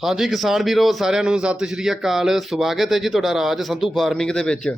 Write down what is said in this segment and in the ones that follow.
ਹਾਂਜੀ, ਕਿਸਾਨ ਵੀਰੋ, ਸਾਰਿਆਂ ਨੂੰ ਸਤਿ ਸ਼੍ਰੀ ਅਕਾਲ। ਸਵਾਗਤ ਹੈ ਜੀ ਤੁਹਾਡਾ ਰਾਜ ਸੰਧੂ ਫਾਰਮਿੰਗ ਦੇ ਵਿੱਚ।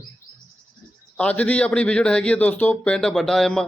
ਅੱਜ ਦੀ ਆਪਣੀ ਵਿਜ਼ਿਟ ਹੈਗੀ ਹੈ ਦੋਸਤੋ, ਪਿੰਡ ਵੱਡਾ ਐਮਾ।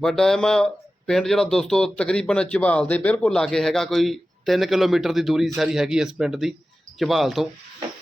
ਵੱਡਾ ਐਮਾ ਪਿੰਡ ਜਿਹੜਾ ਦੋਸਤੋ, ਤਕਰੀਬਨ ਝਬਾਲ ਦੇ ਬਿਲਕੁਲ ਲਾਗੇ ਹੈਗਾ, ਕੋਈ 3 ਕਿਲੋਮੀਟਰ ਦੀ ਦੂਰੀ ਸਾਰੀ ਹੈਗੀ ਇਸ ਪਿੰਡ ਦੀ, ਝਬਾਲ ਤੋਂ।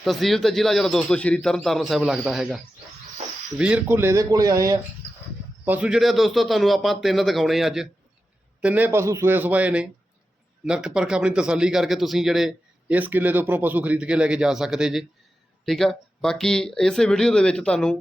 ਤਹਿਸੀਲ ਤੇ ਜ਼ਿਲ੍ਹਾ ਜਿਹੜਾ ਦੋਸਤੋ, ਸ਼੍ਰੀ ਤਰਨਤਾਰਨ ਸਾਹਿਬ ਲੱਗਦਾ ਹੈਗਾ। ਵੀਰ ਘੁੱਲੇ ਦੇ ਕੋਲੇ ਆਏ ਆ। ਪਸ਼ੂ ਜਿਹੜੇ ਆ ਦੋਸਤੋ, ਤੁਹਾਨੂੰ ਆਪਾਂ ਤਿੰਨ ਦਿਖਾਉਣੇ ਅੱਜ। ਤਿੰਨੇ ਪਸ਼ੂ ਸੂਏ ਸੁਭਾਏ ਨੇ। ਨਰਕ ਪਰਖ ਆਪਣੀ ਤਸੱਲੀ ਕਰਕੇ ਤੁਸੀਂ ਜਿਹੜੇ ਇਸ ਕਿੱਲੇ ਦੇ ਉੱਪਰੋਂ ਪਸ਼ੂ ਖਰੀਦ ਕੇ ਲੈ ਕੇ ਜਾ ਸਕਦੇ ਜੇ, ਠੀਕ ਆ? ਬਾਕੀ ਇਸੇ ਵੀਡੀਓ ਦੇ ਵਿੱਚ ਤੁਹਾਨੂੰ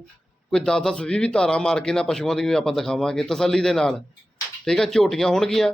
ਕੋਈ 10-10 20 ਧਾਰਾਂ ਮਾਰ ਕੇ ਨਾ ਪਸ਼ੂਆਂ ਦੀ ਵੀ ਆਪਾਂ ਦਿਖਾਵਾਂਗੇ ਤਸੱਲੀ ਦੇ ਨਾਲ, ਠੀਕ ਆ? ਝੋਟੀਆਂ ਹੋਣਗੀਆਂ,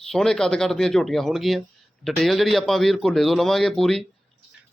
ਸੋਹਣੇ ਕੱਦ ਕੱਟ ਦੀਆਂ ਝੋਟੀਆਂ ਹੋਣਗੀਆਂ ਡਿਟੇਲ ਜਿਹੜੀ ਆਪਾਂ ਵੀਰ ਘੁੱਲੇ ਤੋਂ ਲਵਾਂਗੇ ਪੂਰੀ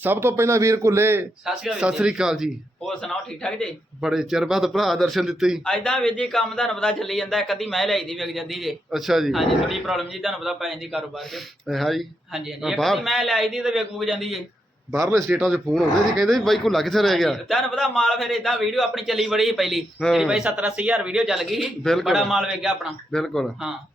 ਸਭ ਤੋਂ ਪਹਿਲਾਂ ਵੀਰ ਘੁੱਲੇ ਸਤਿ ਸ਼੍ਰੀ ਅਕਾਲ ਜੀ। ਹੋਰ ਸੁਣਾਓ ਠੀਕ ਠਾਕ ਜੀ? ਬੜੇ ਚਿਰ ਬਾਅਦ ਭਰਾ ਦਰਸ਼ਨ ਦਿੱਤੇ ਜੀ। ਐਦਾਂ ਵੀਰ ਜੀ ਕੰਮ ਤੁਹਾਨੂੰ ਪਤਾ ਚੱਲੀ ਜਾਂਦਾ ਕਦੀ ਮੈਂ ਲਈ ਦੀ ਵਿਕ ਜਾਂਦੀ ਜੇ। ਅੱਛਾ ਜੀ। ਹਾਂਜੀ ਥੋੜੀ ਪ੍ਰੋਬਲਮ ਜੀ ਤੁਹਾਨੂੰ ਪਤਾ ਪੈ ਜਾਂਦੀ ਕਾਰੋਬਾਰ 'ਚ। ਹਾਂਜੀ ਹਾਂ, ਹਾਂਜੀ ਇੱਕ ਬਾਹਰ- ਕਦੀ ਮੈਂ ਲਈ ਦੀ ਤੇ ਵਿਕ ਮੁਕ ਜਾਂਦੀ ਜੇ। ਬਾਹਰਲੇ ਸਟੇਟਾਂ 'ਚ ਫੋਨ ਆਉਂਦੇ ਸੀ ਕਹਿੰਦੇ ਬਾਈ ਘੁੱਲਾ ਕਿੱਥੇ ਰਹਿ ਗਿਆ। ਤੁਹਾਨੂੰ ਪਤਾ ਮਾਲ ਫਿਰ ਇਦਾਂ ਵੀਡੀਓ ਆਪਣੀ ਚੱਲੀ ਬੜੀ ਪਹਿਲੀ। ਜਿਹੜੀ ਬਾਈ 70 80000 ਵੀਡੀਓ ਚੱਲ ਗਈ ਸੀ। ਬੜਾ ਮਾਲ ਵਿਕ ਗਿਆ ਆਪਣਾ। ਬਿਲਕੁਲ। ਹਾਂ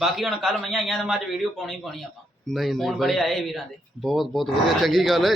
ਬਾਕੀ ਹੁਣ ਕੱਲ ਮਈਆਂ ਆਈਆਂ ਤੇ ਮੈਂ ਅੱਜ ਵੀਡੀਓ ਪਾਉਣੀ ਪਾਉਣੀ ਆਪਾਂ। ਨਹੀਂ ਨਹੀਂ ਫੋਨ ਬੜੇ ਆਏ ਵੀਰਾਂ ਦੇ। ਬਹੁਤ ਬਹੁਤ ਵਧੀਆ ਚੰਗੀ ਗੱਲ ਹੈ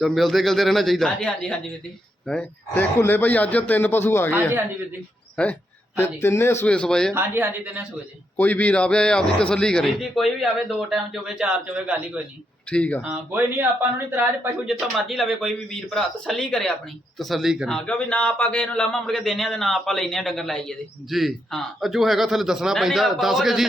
ਚਲ ਮਿਲਦੇ ਗਿਲਦੇ ਰਹਿਣਾ ਚਾਹੀਦਾ। ਹਾਂਜੀ ਹਾਂਜੀ ਹਾਂਜੀ ਵੀਰ ਜੀ। ਹੈ? ਤੇ ਘੁੱਲੇ ਭਾਈ ਅੱਜ ਤਿੰਨ ਪਸ਼ੂ ਆ ਹਾਂਜੀ ਗਏ ਆ। ਹਾਂਜੀ ਵੀਰ ਜੀ। ਹੈ? ਤੇ ਹਾਂਜੀ। ਤਿੰਨੇ ਸੂਏ ਸਵਾਏ ਆ। ਹਾਂਜੀ ਹਾਂਜੀ ਤਿੰਨੇ ਸੂਏ ਜੀ। ਕੋਈ ਵੀਰ ਆਵੇ ਆਪਦੀ ਤਸੱਲੀ ਕਰੇ। ਵੀਰ ਜੀ ਕੋਈ ਵੀ ਆਵੇ ਦੋ ਟਾਈਮ ਚ ਹੋਵੇ ਚਾਰ ਚ ਹੋਵੇ ਗੱਲ ਹੀ ਕੋਈ ਨਹੀਂ। ਠੀਕ ਆ। ਹਾਂ ਕੋਈ ਨਹੀਂ ਆਪਾਂ ਨੂੰ ਨਹੀਂ ਤਰਾਜ ਪਸ਼ੂ ਜਿੱਥੋਂ ਮਰਜ਼ੀ ਲਵੇ ਕੋਈ ਵੀ ਵੀਰ ਭਰਾ ਤਸੱਲੀ ਕਰੇ ਆਪਣੀ। ਤਸੱਲੀ ਕਰੇ। ਹਾਂ ਕਿਉਂਕਿ ਨਾ ਆਪਾਂ ਕਿਸੇ ਨੂੰ ਲਾਮਾ ਮੁੜ ਕੇ ਦੇਣੇ ਆ ਤੇ ਨਾ ਆਪਾਂ ਲੈਨੇ ਆ ਡੰਗਰ ਲਾਈਏ ਦੇ ਜੀ। ਹਾਂ। ਜੋ ਹੈਗਾ ਥੱਲੇ ਦੱਸਣਾ ਨਹੀਂ, ਨਹੀਂ, ਪੈਂਦਾ ਆਪਾਂ ਉਹ ਕੇ ਜੀ ਆ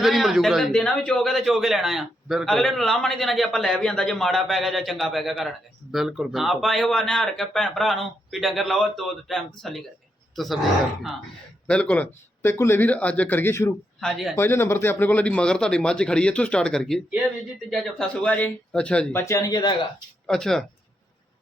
ਡੰਗਰ ਜੀ। ਦੇਣਾ ਵੀ ਚੋਕੇ ਤੇ ਚੋਕੇ ਲੈਣਾ ਆ। ਅਗਲੇ ਨੂੰ ਲਾਮਾ ਨਹੀਂ ਦੇਣਾ ਜੇ ਆਪਾਂ ਲੈ ਵੀ ਆਂਦਾ ਜੇ ਮਾੜਾ ਪੈ ਗਿਆ ਜਾਂ ਚੰਗਾ ਪੈ ਗਿਆ ਕਰਨਗੇ ਬਿਲਕੁਲ ਹਾਂ ਬਿਲਕੁਲ। ਆਪਾਂ ਇਹੋ ਆਨੇ ਹਰ ਕੇ ਭੈਣ ਭਰਾ ਨੂੰ ਵੀ ਡੰਗਰ ਲਾਓ ਦੋ ਟਾਈਮ ਤਸੱਲੀ ਕਰਕੇ। ਤਸੱਲੀ ਕਰਕੇ। ਹਾਂ। ਬਿਲਕੁਲ। ਤੇ ਘੁੱਲੇ ਵੀਰ ਅੱਜ ਕਰੀਏ ਸ਼ੁਰੂ? ਹਾਂਜੀ ਹਾਂਜੀ। ਪਹਿਲੇ ਨੰਬਰ ਤੇ ਆਪਣੇ ਕੋਲ ਜਿਹੜੀ ਮਗਰ ਤੁਹਾਡੀ ਮੱਝ ਖੜੀ ਹੈ ਇੱਥੋਂ ਸਟਾਰਟ ਕਰੀਏ। ਇਹ ਵੀਰ ਜੀ ਤੀਜਾ ਚੌਥਾ ਸੂਆ ਜੇ। ਅੱਛਾ ਜੀ। ਬੱਚਿਆਂ ਨਹੀਂ ਜਿਹਦਾ ਹੈਗਾ। ਅੱਛਾ।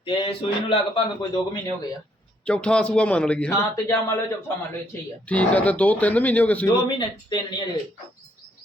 ਤੇ ਸੂਈ ਨੂੰ ਲਗਭਗ ਕੋਈ 2 ਮਹੀਨੇ ਹੋ ਗਏ ਆ। ਚੌਥਾ ਸੂਆ ਮੰਨ ਲਈਏ ਹੈ ਹਾਂ ਤੀਜਾ ਮੰਨ ਲਓ ਚੌਥਾ ਮੰਨ ਲਓ ਇੱਥੇ ਹੀ ਆ। ਠੀਕ ਆ ਤੇ 2-3 ਮਹੀਨੇ ਹੋ ਗਏ ਸੂਈ 2 ਨੂੰ? ਮਹੀਨੇ ਤਿੰਨ ਨਹੀਂ ਅਜੇ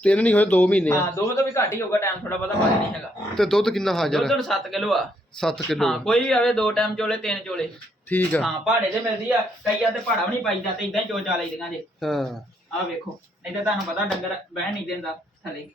ਤਿੰਨ ਨਹੀਂ ਹੋਏ 2 ਮਹੀਨੇ ਆ। ਹਾਂ ਦੋ ਤੋਂ ਵੀ ਘੱਟ ਹੀ ਹੋਊਗਾ ਟਾਈਮ ਥੋੜਾ ਬਹੁਤਾ ਵੱਧ ਨਹੀਂ ਹੈਗਾ। ਤੇ ਦੁੱਧ ਕਿੰਨਾ ਹਾਜ਼ਰ ਦੁੱਧ ਹੈ ਹੁਣ 7 ਕਿਲੋ ਆ। 7 ਕਿਲੋ ਹਾਂ ਕੋਈ ਵੀ ਆਵੇ ਦੋ ਟਾਈਮ ਚੋਲੇ ਤਿੰਨ ਚੋਲੇ। ਠੀਕ ਆ। ਹਾਂ ਪਹਾੜੇ ਤੇ ਮਿਲਦੀ ਆ ਕਈਆਂ ਤੇ ਪਹਾੜਾ ਵੀ ਨਹੀਂ ਪਾਈਦਾ ਤੇ ਇਦਾਂ ਹੀ ਚੋ ਚਾ ਲਈਆਂ ਜੇ। ਹਾਂ। ਆਹ ਵੇਖੋ ਨਹੀਂ ਤਾਂ ਤੁਹਾਨੂੰ ਪਤਾ ਡੰਗਰ ਬਹਿ ਨਹੀਂ ਦਿੰਦਾ ਥੱਲੇ।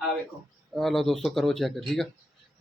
ਆਹ ਵੇਖੋ। ਆ ਲਓ ਦੋਸਤੋ ਕਰੋ ਚੈੱਕ ਠੀਕ ਆ?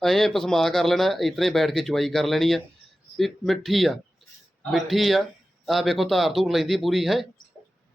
ਐਂ ਪਸਮਾ ਕਰ ਲੈਣਾ ਇਤਨੇ ਬੈਠ ਕੇ ਚਵਾਈ ਕਰ ਲੈਣੀ ਆ। ਵੀ ਮਿੱਠੀ ਆ ਮਿੱਠੀ ਆ। ਆ ਵੇਖੋ ਧਾਰ ਧੂਰ ਲੈਂਦੀ ਪੂਰੀ ਹੈ?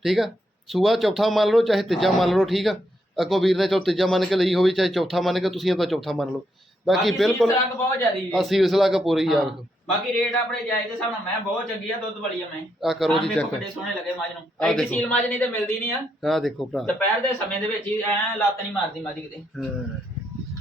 ਠੀਕ ਆ? ਸੂਆ ਚੌਥਾ ਮੰਨ ਲਓ ਚਾਹੇ ਤੀਜਾ ਮੰਨ ਲਓ ਠੀਕ ਆ? ਅੱਗੋਂ ਵੀਰ ਨੇ ਚਲੋ ਤੀਜਾ ਮੰਨ ਕੇ ਲਈ ਹੋਵੇ ਚਾਹੇ ਚੌਥਾ ਮੰਨ ਕੇ ਤੁਸੀਂ ਇਹਦਾ ਚੌਥਾ ਮੰਨ ਲਓ। ਬਾਕੀ ਬਿਲਕੁਲ ਰੰਗ ਬਹੁਤ ਜ਼ਿਆਦੀ ਆ ਸੀਲਸਲਾ ਕਪੂਰੀ ਆ। ਵੇਖੋ ਬਾਕੀ ਰੇਟ ਆਪਣੇ ਜਾਇਜ਼ ਦੇ ਹਿਸਾਬ ਨਾਲ ਮੈਂ ਬਹੁਤ ਚੰਗੀ ਆ ਦੁੱਧ ਵਾਲੀ ਆ ਮੈਂ। ਆ ਕਰੋ ਜੀ ਚੈੱਕ ਕਿੱਡੇ ਸੋਹਣੇ ਲੱਗੇ ਮੱਝ ਨੂੰ। ਆਹ ਐਡੀ ਦੇਖੋ। ਸੀਲ ਮੱਝ ਨਹੀਂ ਤੇ ਮਿਲਦੀ ਨਹੀਂ ਆ। ਆ ਦੇਖੋ ਭਰਾ। ਦੁਪਹਿਰ ਦੇ ਸਮੇਂ ਦੇ ਵਿੱਚ ਹੀ ਐ ਲੱਤ ਨਹੀਂ ਮਾਰਦੀ ਮੱਝ ਕਿਤੇ। ਹਾਂ।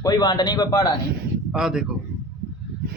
ਕੋਈ ਵੰਡ ਨਹੀਂ ਕੋਈ ਪਹਾੜਾ ਨਹੀਂ। ਆ ਦੇਖੋ।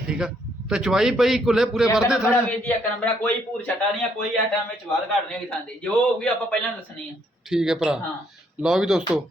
ਠੀਕ ਆ। ਤੇ ਚਵਾਈ ਪਈ ਕੁੱਲੇ ਪੂਰੇ ਵਰਦੇ ਥਾਣਾ। ਥਾਣੇ ਇੱਕ ਨੰਬਰ ਕੋਈ ਪੂਰ ਛੱਟਾ ਨਹੀਂ ਆ ਕੋਈ ਟਾਈਮ ਵਿੱਚ ਵਾਦ ਘਾਟ ਨਹੀਂ ਖਾਂਦੇ ਜੋ ਹੋਊਗੀ ਆਪਾਂ ਪਹਿਲਾਂ ਦੱਸਣੀ ਆ। ਠੀਕ ਹੈ ਭਰਾ। ਹਾਂ। ਲਓ ਵੀ ਦੋਸਤੋ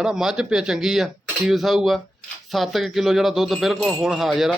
ਹਨਾ ਮੱਝ ਪਿਆ ਚੰਗੀ ਆ ਸੀਲ ਸਾਊ ਆ 7 ਕਿਲੋ ਜਿਹੜਾ ਦੁੱਧ ਬਿਲਕੁਲ ਹੁਣ ਹਾਜ਼ਰ ਆ।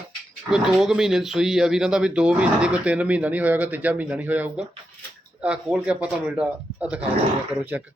ਕੋਈ 2 ਮਹੀਨੇ ਦੀ ਸੂਈ ਆ ਵੀਰਾਂ ਦਾ ਵੀ 2 ਮਹੀਨੇ ਦੀ ਕੋਈ 3 ਮਹੀਨਾ ਨਹੀਂ ਹੋਇਆਗਾ ਤੀਜਾ ਮਹੀਨਾ ਨਹੀਂ ਹੋਇਆ ਹੋਊਗਾ। ਆ ਖੋਲ ਕੇ ਆਪਾਂ ਤੁਹਾਨੂੰ ਜਿਹੜਾ ਆ ਦਿਖਾ ਦਿੰਦੇ ਆ ਕਰੋ ਚੈੱਕ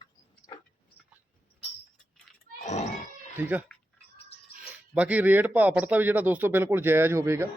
ਠੀਕ ਆ? ਬਾਕੀ ਰੇਟ ਭਾਅ ਪੜਤਾ ਵੀ ਜਿਹੜਾ ਦੋਸਤੋ ਬਿਲਕੁਲ ਜਾਇਜ਼ ਹੋਵੇਗਾ।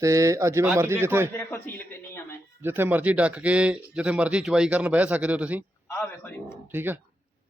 ਤੇ ਅੱਜ ਜਿਵੇਂ ਮਰਜ਼ੀ ਜਿੱਥੇ ਦੇਖੋ ਸੀਲ ਕਿੰਨੀ ਆ ਮੈਂ। ਜਿੱਥੇ ਮਰਜ਼ੀ ਡੱਕ ਕੇ ਜਿੱਥੇ ਮਰਜ਼ੀ ਚਵਾਈ ਕਰਨ ਬਹਿ ਸਕਦੇ ਹੋ ਤੁਸੀਂ। ਆਹ ਵੇਖੋ ਜੀ। ਠੀਕ ਆ?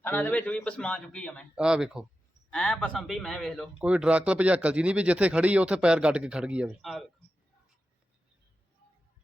ਥਾਣਾ ਦੇ ਵਿੱਚ ਵੀ ਪਸਮਾ ਚੁੱਕੀ ਆ ਮੈਂ। ਆਹ ਵੇਖੋ। ਐ ਪਸਮ ਵੀ ਮੈਂ ਵੇਖ ਲਓ। ਕੋਈ ਡਰਾਕਲ ਭਜਾਕਲ ਜੀ ਨਹੀਂ ਵੀ ਜਿੱਥੇ ਖੜੀ ਆ ਉੱਥੇ ਪੈਰ ਗੱਡ ਕੇ ਖੜ ਗਈ ਆਹ ਵੇਖੋ।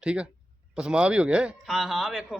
ਠੀਕ ਆ? ਪਸਮਾ ਵੀ ਹੋ ਗਿਆ ਇਹ। ਹਾਂ ਹਾਂ ਵੇਖੋ।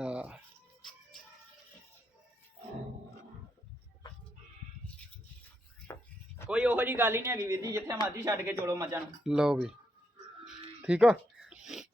ਹਾਂ ਕੋਈ ਉਹੋ ਜੀ ਗੱਲ ਹੀ ਨਹੀਂ ਹੈਗੀ ਵੀਰ ਜੀ ਜਿੱਥੇ ਮਰਜ਼ੀ ਛੱਡ ਕੇ ਚੋਲੋ ਮੱਝਾਂ ਨੂੰ। ਲਓ ਵੀ। ਠੀਕ ਆ?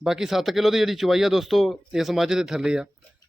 ਬਾਕੀ 7 ਕਿਲੋ ਦੀ ਜਿਹੜੀ ਚਵਾਈ ਆ ਦੋਸਤੋ ਇਸ ਮੱਝ ਦੇ ਥੱਲੇ ਆ।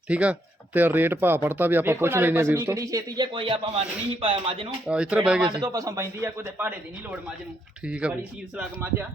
ਠੀਕ ਆ? ਤੇ ਰੇਟ ਭਾਅ ਪੜਤਾ ਵੀ ਆਪਾਂ ਪੁੱਛ ਲੈਨੇ ਆ ਵੀਰ ਤੋਂ। ਛੇਤੀ ਜੇ ਕੋਈ ਆਪਾਂ ਵੰਡ ਨਹੀਂ ਪਾਇਆ ਮੱਝ ਨੂੰ। ਆ, ਇਸ ਤਰ੍ਹਾਂ ਬਹਿ ਗਏ ਸੀ। ਤੋਂ ਪਸਮ ਪੈਂਦੀ ਆ ਕੋਈ ਤੇ ਪਹਾੜੇ ਦੀ ਨਹੀਂ ਲੋੜ ਮੱਝ ਨੂੰ। ਠੀਕ ਆ ਬੜੀ ਵੀ ਸੀਲ ਸਲਾਕ ਮੱਝ ਆ।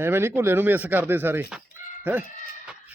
ਐਵੇਂ ਨਹੀਂ ਕੁੱਲੇ ਨੂੰ ਮਿਸ ਕਰਦੇ ਸਾਰੇ। ਹੈ?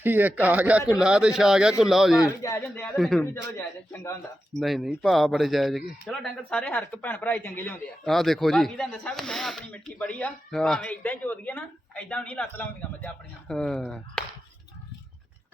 ਇੱਕ ਆ ਗਿਆ ਕੁੱਲਾ ਤੇ ਛਾ ਗਿਆ ਕੁੱਲਾ ਹੋ ਜੀ। ਵੀ ਜਾਇਜ਼ ਹੁੰਦੇ ਆ ਤੇ ਡੰਗਰ ਵੀ ਚਲੋ ਜਾਇਜ਼ ਚੰਗਾ ਹੁੰਦਾ। ਨਹੀਂ ਨਹੀਂ ਭਾਅ ਬੜੇ ਜਾਇਜ਼ ਹੈਗੇ। ਚਲੋ ਡੰਗਰ ਸਾਰੇ ਹਰ ਇੱਕ ਭੈਣ ਭਰਾ ਹੀ ਚੰਗੇ ਲਿਆਉਂਦੇ ਆ। ਆਹ ਦੇਖੋ ਜੀ। ਬਾਕੀ ਤਾਂ ਦੱਸਿਆ ਵੀ ਮੈਂ ਆਪਣੀ ਮਿੱਠੀ ਬੜੀ ਆ। ਭਾਵੇਂ ਇਦਾਂ ਹੀ ਚੋਦੀਆਂ ਨਾ ਇਦਾਂ ਨਹੀਂ ਲੱਤ ਲਾਉਂਦੀਆਂ ਮੱਝਾਂ ਆਪਣੀਆਂ। ਹਾਂ।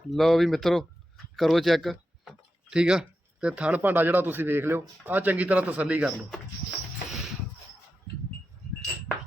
ਲਓ ਵੀ ਮਿੱਤਰੋ ਕਰੋ ਚੈੱਕ। ਠੀਕ ਆ? ਤੇ ਥਣ ਭਾਂਡਾ ਜਿਹੜਾ ਤੁਸੀਂ ਵੇਖ ਲਿਓ ਆ ਚੰਗੀ ਤਰ੍ਹਾਂ ਤਸੱਲੀ ਕਰ ਲਓ।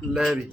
ਲੈ ਵੀ।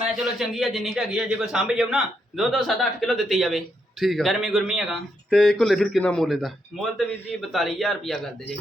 ਮੈਂ ਚਲੋ ਚੰਗੀ ਆ ਜਿੰਨੀ ਹੈਗੀ ਆ ਜੇ ਕੋਈ ਸਾਂਭ ਜਾਉ ਨਾ ਦੋ ਦੋ ਸੱਤ 8 ਕਿਲੋ ਦਿੱਤੀ ਜਾਵੇ। ਠੀਕ ਆ। ਗਰਮੀ ਗੁਰਮੀ ਹੈਗਾ। ਤੇ ਘੁੱਲੇ ਵੀਰ ਕਿੰਨਾ ਮੁੱਲ ਇਹਦਾ? ਮੁੱਲ ਤੇ ਵੀਰ ਜੀ 42000 ਰੁਪਿਆ ਕਰਦੇ ਜੇ।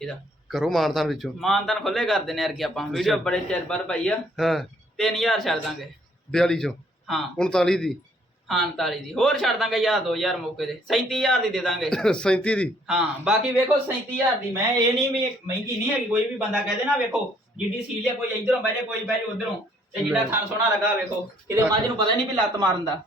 ਇਹਦਾ। ਕਰੋ ਮਾਨਤਾਨ ਵਿੱਚੋਂ। ਮਾਨਦਾਨ ਖੁੱਲੇ ਕਰ ਦਿੰਨੇ ਯਾਰ ਕਿ ਆਪਾਂ। ਵੀਡੀਓ ਬੜੇ ਚਿਰ ਬਾਅਦ ਪਾਈ ਆ। ਹਾਂ। 3000 ਛੱਡ ਦਾਂਗੇ। 42 ਚੋਂ? ਹਾਂ। 39 ਦੀ? ਹਾਂ 39 ਦੀ। ਹੋਰ ਛੱਡ ਦਾਂਗੇ ਯਾਰ 2000 ਮੌਕੇ ਤੇ। 37000 ਦੀ ਦੇ ਦਾਂਗੇ। 37 ਦੀ? ਹਾਂ ਬਾਕੀ ਵੇਖੋ 37000 ਦੀ। ਮੈਂ ਇਹ ਨਹੀਂ ਵੀ ਮਹਿੰਗੀ ਨਹੀਂ ਹੈਗੀ ਕੋਈ ਵੀ ਬੰਦਾ ਕਹਦੇ ਨਾ ਵੇਖੋ ਜਿੱਡੀ ਸੀਲ ਹੈ ਕੋਈ ਇਧਰੋਂ ਬਹਿ ਜਾ ਕੋਈ ਬਹਿ ਜਾ ਉਧਰੋਂ। ਤੇ ਜਿਹੜਾ ਥਣ ਸੋਹਣਾ ਲੱਗਾ ਵੇਖੋ ਕਿਤੇ ਮੱਝ ਨੂੰ ਪਤਾ ਨਹੀਂ ਵੀ ਲੱਤ ਮਾਰਨ ਦਾ।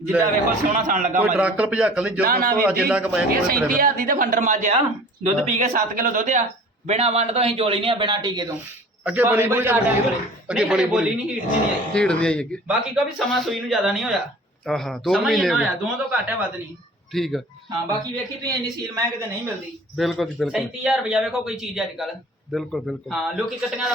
ਜਿੱਦਾਂ ਵੇਖੋ ਸੋਹਣਾ ਥਣ ਲੱਗਾ ਕੋਈ। ਡਰਾਕਲ ਭਜਾਕਲ ਨਹੀਂ ਜੋ ਅੱਜ ਇੰਨਾ ਕਮਾਇਆ ਕੋਈ 37000 ਦੀ ਤੇ ਫੰਡਰ ਮੱਝ ਆ ਦੁੱਧ ਪੀ ਕੇ 7 ਕਿਲੋ ਦੁੱਧ ਆ। ਬਿਨਾ ਵੰਡ ਤੋਂ ਅਸੀਂ ਚੋਲੀ ਨਹੀਂ ਆ ਬਿਨਾ ਟੀਕੇ ਤੋਂ। ਅੱਗੇ ਬਣੀ ਟਾਈਮ ਅੱਗੇ ਬਣੀ ਬੋਲੀ ਨਹੀਂ ਹੀਟ ਨਹੀਂ ਆਈ। ਢੀੜ ਨਹੀਂ ਆਈ ਅੱਗੇ। ਬਾਕੀ ਕੋਈ ਵੀ ਸਮਾਂ ਸੂਈ ਨੂੰ ਜ਼ਿਆਦਾ ਨਹੀਂ ਹੋਇਆ। ਆਹਾ 2 ਸਮਾਂ ਹੀ ਮਹੀਨੇ ਹੋ ਗਏ। ਹੋਇਆ ਦੋਵਾਂ ਤੋਂ ਘੱਟ ਹੈ ਵੱਧ ਨਹੀਂ। ਠੀਕ ਆ। ਹਾਂ ਬਾਕੀ ਵੇਖੀ ਤੁਸੀਂ ਇੰਨੀ ਸੀਲ ਮੈਂ ਕਿਤੇ ਨਹੀਂ ਮਿਲਦੀ। ਬਿਲਕੁਲ ਜੀ ਬਿਲਕੁਲ। 37000 ਰੁਪਇਆ ਵੇਖੋ ਕੋਈ ਚੀਜ਼ ਅੱਜ ਕੱਲ ਬਿਲਕੁਲ ਬਿਲਕੁਲ। ਹਾਂ ਲੋਕੀ ਕੱਟੀਆਂ ਦਾ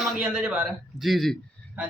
ਮੰਗੀ ਜਾਂਦੇ ਜੇ ਬਾਹਰ। ਜੀ ਜੀ।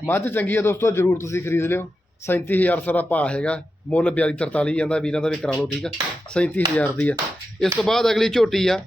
ਮੱਝ ਚੰਗੀ ਹੈ ਦੋਸਤੋ ਜਰੂਰ ਤੁਸੀਂ ਖਰੀਦ ਲਿਓ। 37000 ਦਾ ਭਾਅ ਹੈਗਾ। ਮੁੱਲ 42 43 ਜਾਂਦਾ ਵੀਰਾਂ ਦਾ ਵੀ ਕਰਾ ਲਓ ਠੀਕ ਆ। 37000 ਦੀ ਆ। ਇਸ ਤੋਂ ਬਾਅਦ ਅਗਲੀ ਝੋਟੀ ਆ।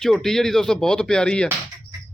ਝੋਟੀ ਜਿਹੜੀ ਦੋਸਤੋ ਬਹੁਤ ਪਿਆਰੀ ਆ।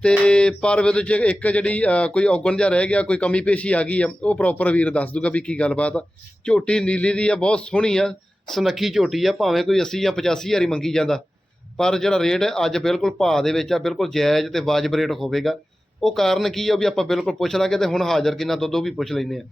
ਤੇ ਪਰ ਉਹਦੇ ਚ ਇੱਕ ਜਿਹੜੀ ਕੋਈ ਔਗਣ ਜਿਹਾ ਰਹਿ ਗਿਆ, ਕੋਈ ਕਮੀ ਪੇਸ਼ੀ ਆ ਗਈ ਆ, ਉਹ ਪ੍ਰੋਪਰ ਵੀਰ ਦੱਸ ਦੂਗਾ ਵੀ ਕੀ ਗੱਲਬਾਤ ਆ। ਝੋਟੀ ਨੀਲੀ ਦੀ ਆ, ਬਹੁਤ ਸੋਹਣੀ ਆ, ਸੁਨੱਖੀ ਝੋਟੀ ਆ, ਭਾਵੇਂ ਕੋਈ 80 ਜਾਂ 85 ਹਜ਼ਾਰ ਹੀ ਮੰਗੀ ਜਾਂਦਾ। ਪਰ ਜਿਹੜਾ ਰੇਟ ਅੱਜ ਬਿਲਕੁਲ ਭਾਅ ਦੇ ਵਿੱਚ ਆ, ਬਿਲਕੁਲ ਜਾਇਜ਼ ਤੇ ਵਾਜਬ ਰੇਟ ਹੋਵੇਗਾ। ਉਹ ਕਾਰਨ ਕੀ ਆ ਵੀ ਆਪਾਂ ਬਿਲਕੁਲ ਪੁੱਛ ਲਾਂਗੇ ਤੇ ਹੁਣ ਹਾਜ਼ਰ ਕਿੰਨਾ ਦੁੱਧ ਉਹ ਵੀ ਪੁੱਛ ਲੈਂਦੇ ਆ।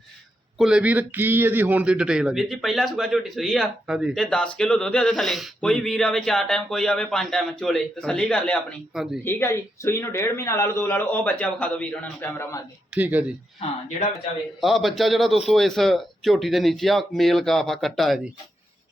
ਕੁੱਲੇ ਵੀਰ ਕੀ ਇਹਦੀ ਹੁਣ ਦੀ ਡਿਟੇਲ ਆ ਜੀ? ਵੀਰ ਜੀ ਪਹਿਲਾ ਸੁਗਾ ਝੋਟੀ ਸੂਈ ਆ ਹਾਂਜੀ। ਤੇ 10 ਕਿਲੋ ਦੁੱਧ ਆ ਉਹਦੇ ਥੱਲੇ। ਕੋਈ ਵੀਰ ਆਵੇ ਚਾਰ ਟਾਈਮ ਕੋਈ ਆਵੇ ਪੰਜ ਟਾਈਮ ਚੋਲੇ ਤਸੱਲੀ ਕਰ ਲਿਆ ਆਪਣੀ। ਹਾਂਜੀ। ਠੀਕ ਹੈ ਜੀ? ਸੂਈ ਨੂੰ ਡੇਢ ਮਹੀਨਾ ਲਾ ਲਓ ਦੋ ਲਾ ਲਓ ਉਹ ਬੱਚਾ ਵਿਖਾ ਦਿਓ ਵੀਰ ਉਹਨਾਂ ਨੂੰ ਕੈਮਰਾ ਮਾਰ ਕੇ। ਠੀਕ ਹੈ ਜੀ। ਹਾਂ ਜਿਹੜਾ ਬੱਚਾ ਵੇ ਆ ਬੱਚਾ ਜਿਹੜਾ ਦੋਸਤੋ ਇਸ ਝੋਟੀ ਦੇ ਨੀਚੇ ਆ ਮੇਲ ਕਾਫ ਆ ਕੱਟਾ ਹੈ ਜੀ।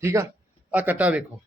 ਠੀਕ ਆ? ਆ ਕੱਟਾ ਵੇਖੋ।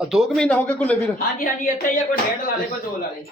ਆ ਦੋ ਕੁ ਮਹੀਨਾ ਹੋ ਗਏ ਕੁੱਲੇ ਵੀਰ। ਹਾਂਜੀ ਹਾਂਜੀ ਇੱਥੇ ਹੀ ਆ ਕੋਈ ਡੇਢ ਲਾ ਲੇ ਕੋਈ ਦੋ ਲਾ ਲੇ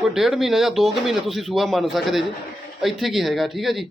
ਕੋਈ ਡੇਢ ਮਹੀਨਾ ਜਾਂ ਦੋ ਕੁ ਮਹੀਨੇ ਤੁਸੀਂ ਸੂਆ ਮੰਨ ਸਕਦੇ ਜੀ। ਇੱਥੇ ਕੀ ਹੈਗਾ ਠੀਕ ਹੈ ਜੀ?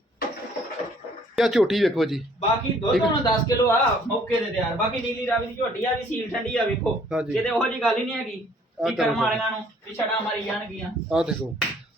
ਇਹ ਝੋਟੀ ਵੇਖੋ ਜੀ। ਬਾਕੀ ਦੁੱਧ ਹੁਣ 10 ਕਿਲੋ ਆ ਮੌਕੇ ਤੇ ਤਿਆਰ। ਬਾਕੀ ਨੀਲੀ ਰਾਵੀ ਦੀ ਝੋਟੀ ਆ ਵੀ ਸੀਲ ਠੰਡੀ ਆ ਵੇਖੋ। ਹਾਂਜੀ। ਕਿਤੇ ਉਹੋ ਜੀ ਗੱਲ ਹੀ ਨਹੀਂ ਹੈਗੀ ਆਹ ਕੀ ਕਰੋ ਕਰਮ ਵਾਲਿਆਂ ਨੂੰ ਵੀ ਛੜਾ ਮਾਰੀ ਜਾਣਗੀਆਂ। ਆ ਦੇਖੋ।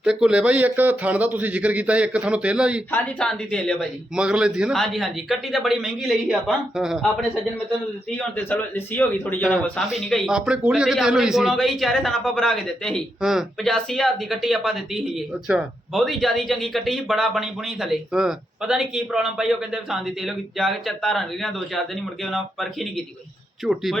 ਤੇ ਕੁੱਲੇ ਬਾਈ ਇੱਕ ਥਣ ਦਾ ਤੁਸੀਂ ਜ਼ਿਕਰ ਕੀਤਾ ਸੀ ਇੱਕ ਥਣੋਂ ਤੇਲ ਆ ਜੀ? ਹਾਂਜੀ ਥਾਂ ਦੀ ਤੇਲ ਲਿਆ ਭਾਜੀ ਮਗਰ ਲੈਂਦੀ ਹੈ ਨਾ? ਹਾਂਜੀ ਹਾਂਜੀ। ਕੱਟੀ ਤਾਂ ਬੜੀ ਮਹਿੰਗੀ ਲਈ ਸੀ ਆਪਾਂ। ਹਾਂ ਹਾਂ। ਆਪਣੇ ਸੱਜਣ ਮਿੱਤਰ ਨੂੰ ਦਿੱਤੀ ਹੁਣ ਤੇ ਚਲੋ ਲਿੱਸੀ ਹੋ ਗਈ ਥੋੜੀ ਜਿਹੀ ਕੋਲ ਸਾਂਭੀ ਨਹੀਂ ਗਈ। ਆਪਣੇ ਕੋਲ ਹੀ ਆ ਕੇ ਕੱਟੀ ਤੇਲ ਹੋਈ ਆਪਣੇ ਸੀ। ਕੋਲੋਂ ਗਈ ਚਾਰੇ ਥਾਂ ਆਪਾਂ ਭਰਾ ਕੇ ਦਿੱਤੇ ਸੀ। ਹਾਂ। 85000 ਦੀ ਕੱਟੀ ਆਪਾਂ ਦਿੱਤੀ ਸੀ ਇਹ। ਅੱਛਾ। ਬਹੁਤੀ ਜਿਆਦੀ ਚੰਗੀ ਕੱਟੀ ਸੀ ਬੜਾ ਬਣੀ ਬੁਣੀ ਥਲੇ। ਹਾਂ। ਪਤਾ ਨਹੀਂ ਕੀ ਪ੍ਰੋਬਲਮ ਪਈ ਉਹ ਕਹਿੰਦੇ ਥਾਂ ਦੀ ਤੇਲ ਹੋ ਗਈ। ਜਾ ਕੇ ਚੱਤਾਰਾਂ ਲੀਆਂ ਦੋ ਚਾਰ ਦਿਨ ਹੀ ਮੁੜ ਕੇ ਉਹਨਾਂ ਪਰਖੀ ਨਹੀਂ ਕੀਤੀ ਕੋਈ। ਝੋਟੀ ਕੋਈ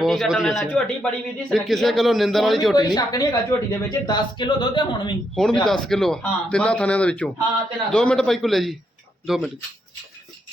ਬਹੁਤ ਵਧੀਆ ਸੀ। ਝੋਟੀ ਬੜੀ ਵੀ ਦੀ ਵੀ ਕਿਸੇ ਕੋਲੋਂ ਨਿੰਦਣ ਵਾਲੀ ਝੋਟੀ ਕੋਈ ਨਹੀਂ। ਸ਼ੱਕ ਨਹੀਂ ਹੈਗਾ ਝੋਟੀ ਦੇ ਵਿੱਚ 10 ਕਿਲੋ ਦੁੱਧ ਹੈ ਹੁਣ ਵੀ। ਹੁਣ ਵੀ 10 ਕਿਲੋ ਆ। ਹਾਂ, ਤਿੰਨਾਂ ਬਾਕੀ- ਥਾਣਿਆਂ ਦੇ ਵਿੱਚੋਂ। ਹਾਂ ਤੇ ਨਾ 2 ਮਿੰਟ ਭਾਈ ਕੁੱਲੇ ਜੀ 2 ਮਿੰਟ।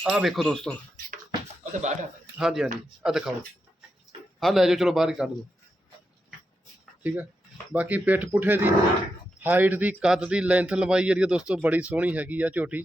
ਆਹ ਵੇਖੋ ਦੋਸਤੋ। ਉੱਥੇ ਬਾਹਰ ਆ ਹਾਂਜੀ ਹਾਂਜੀ। ਆ ਦਿਖਾਓ। ਹਾਂ ਲੈ ਜਾਓ ਚਲੋ ਬਾਹਰ ਹੀ ਕੱਢ ਦਿਓ। ਠੀਕ ਹੈ। ਬਾਕੀ ਪਿੱਠ ਪੁੱਠੇ ਦੀ ਹਾਈਟ ਦੀ ਕੱਦ ਦੀ ਲੈਂਥ ਲੰਬਾਈ ਜਿਹੜੀ ਆ ਦੋਸਤੋ ਬੜੀ ਸੋਹਣੀ ਹੈਗੀ ਆ ਝੋਟੀ।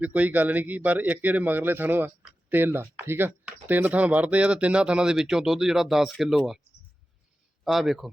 ਵੀ ਕੋਈ ਗੱਲ ਨਹੀਂ ਕੀ ਪਰ ਇੱਕ ਜਿਹੜੇ ਮਗਰਲੇ ਥਣੋਂ ਆ ਤੇਲ ਆ ਠੀਕ ਆ? ਤਿੰਨ ਥਣ ਵੜਦੇ ਆ ਤੇ ਤਿੰਨਾਂ ਥਣਾਂ ਦੇ ਵਿੱਚੋਂ ਦੁੱਧ ਜਿਹੜਾ 10 ਕਿਲੋ ਆ। ਆ ਵੇਖੋ।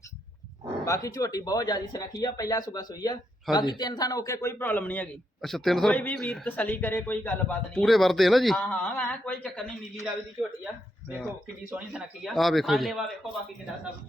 ਬਾਕੀ ਝੋਟੀ ਬਹੁਤ ਜ਼ਿਆਦੀ ਸੁਨੱਖੀ ਆ ਪਹਿਲਾ ਸੁਬਾ ਸੋਈ ਆ। ਬਾਕੀ ਤਿੰਨ ਥਾਂ ਓਕੇ ਕੋਈ ਪ੍ਰੋਬਲਮ ਨਹੀਂ ਹੈਗੀ। ਅੱਛਾ ਤਿੰਨ ਕੋਈ ਥਣ ਵੀ ਵੀਰ ਤਸੱਲੀ ਕਰੇ ਕੋਈ ਗੱਲਬਾਤ ਨਹੀਂ। ਪੂਰੇ ਵਰਦੇ ਆ ਨਾ ਜੀ? ਹਾਂ ਹਾਂ ਮੈਂ ਕੋਈ ਚੱਕਰ ਨਹੀਂ ਨੀਲੀ ਰਾਵੀ ਦੀ ਝੋਟੀ ਆ। ਦੇਖੋ ਕਿੰਨੀ ਸੋਹਣੀ ਸੁਨੱਖੀ ਆ। ਆਹ ਵੇਖੋ ਜੀ। ਲੇਵਾ ਵੇਖੋ ਬਾਕੀ ਕਿਦਾਂ ਸਭ।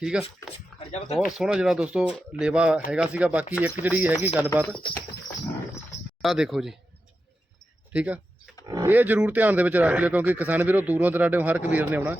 ਠੀਕ ਆ। ਬਹੁਤ ਸੋਹਣਾ ਜਿਹੜਾ ਦੋਸਤੋ ਲੇਵਾ ਹੈਗਾ ਸੀਗਾ ਬਾਕੀ ਇੱਕ ਜਿਹੜੀ ਹੈਗੀ ਗੱਲਬਾਤ ਆ ਦੇਖੋ ਜੀ। ਠੀਕ ਆ? ਇਹ ਜ਼ਰੂਰ ਧਿਆਨ ਦੇ ਵਿੱਚ ਰੱਖ ਲਿਓ ਕਿਉਂਕਿ ਕਿਸਾਨ ਵੀਰੋ ਦੂਰੋਂ ਦਰਾਡੇ ਹਰ ਇੱਕ ਵੀਰ ਨੇ ਆਉਣਾ।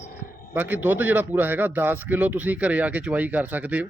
ਬਾਕੀ ਦੁੱਧ ਜਿਹੜਾ ਪੂਰਾ ਹੈਗਾ 10 ਕਿਲੋ ਤੁਸੀਂ ਘਰੇ ਆ ਕੇ ਚਵਾਈ ਕਰ ਸਕਦੇ ਹੋ।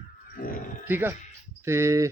ਠੀਕ ਆ? ਤੇ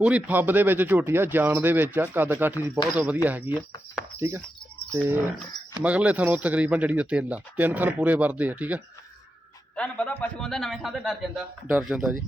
ਪੂਰੀ ਫੱਬ ਦੇ ਵਿੱਚ ਝੋਟੀ ਆ ਜਾਨ ਦੇ ਵਿੱਚ ਆ ਕੱਦ ਕਾਠੀ ਦੀ ਬਹੁਤ ਵਧੀਆ ਹੈਗੀ ਆ। ਠੀਕ ਆ? ਤੇ ਮਗਰਲੇ ਥਣੋਂ ਤਕਰੀਬਨ ਜਿਹੜੀ ਤਿੰਨ ਆ। ਤਿੰਨ ਥਣ ਪੂਰੇ ਵਰਦੇ ਆ ਠੀਕ ਆ? ਤੁਹਾਨੂੰ ਪਤਾ ਪਸ਼ੂ ਹੁੰਦਾ ਨਵੇਂ ਥਾਂ ਤੇ ਡਰ ਜਾਂਦਾ। ਡਰ ਜਾਂਦਾ ਜੀ।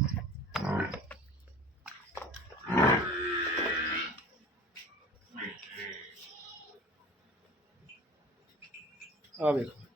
ਆ ਵੇਖੋ।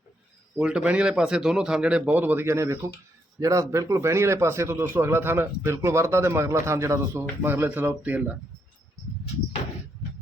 ਉਲਟ ਬਹਿਣੀ ਵਾਲੇ ਪਾਸੇ ਦੋਨੋਂ ਥਣ ਜਿਹੜੇ ਬਹੁਤ ਵਧੀਆ ਨੇ ਵੇਖੋ। ਜਿਹੜਾ ਬਿਲਕੁਲ ਬਹਿਣੀ ਵਾਲੇ ਪਾਸੇ ਤੋਂ ਦੋਸਤੋ ਅਗਲਾ ਥਣ ਬਿਲਕੁਲ ਵਰਦਾ ਤੇ ਮਗਰਲਾ ਥਣ ਜਿਹੜਾ ਦੋਸਤੋ ਮਗਰਲੇ ਥਲੋਂ ਤੇਲ ਦਾ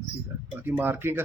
ਠੀਕ ਹੈ ਬਾਕੀ ਮਾਰਕਿੰਗ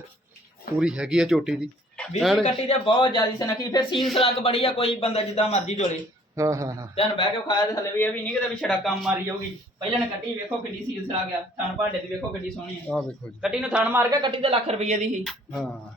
ਪੂਰੀ ਹੈਗੀ ਆ ਝੋਟੀ ਦੀ। ਵੀ ਐਨ- ਕੱਟੀ ਤੇ ਬਹੁਤ ਜ਼ਿਆਦੀ ਸੁਨੱਖੀ ਫਿਰ ਸੀਨ ਸਲਾਕ ਬੜੀ ਆ ਕੋਈ ਬੰਦਾ ਜਿੱਦਾਂ ਮਰਜ਼ੀ ਜੋਲੇ ਹਾਂ ਹਾਂ ਹਾਂ। ਧਿਆਨ ਬਹਿ ਕੇ ਖਾਇਆ ਤੇ ਥੱਲੇ ਵੀ ਇਹ ਵੀ ਨਹੀਂ ਕਿਤੇ ਵੀ ਛੜਾ ਕੰਮ ਮਾਰੀ ਜਾਊਗੀ। ਪਹਿਲਾਂ ਨੇ ਕੱਟੀ ਵੇਖੋ ਕਿੰਨੀ ਸੀਲ ਸਲਾ ਗਿਆ ਥਣ ਭਾਂਡੇ ਦੀ ਵੇਖੋ ਕਿੰਨੀ ਸੋਹਣੀ ਹੈ ਆ ਵੇਖੋ ਜੀ। ਕੱਟੀ ਨੂੰ ਥਣ ਮਾਰ ਕੇ ਕੱਟੀ ਤੇ ਲੱਖ ਰੁਪਏ ਦੀ ਸੀ। ਹਾਂ।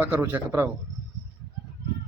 ਆ ਕਰੋ ਚੈੱਕ ਭਰਾਓ